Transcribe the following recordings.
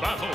battle.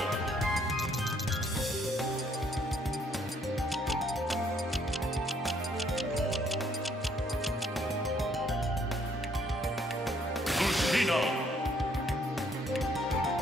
Lucina.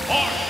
March.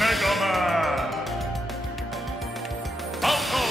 Mega Man. Falco.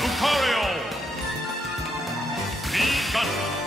Lucario. V. Gunner!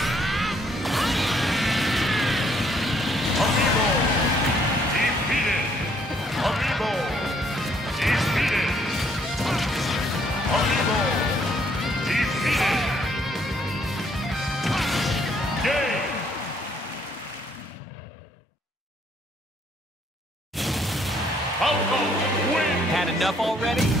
Enough already?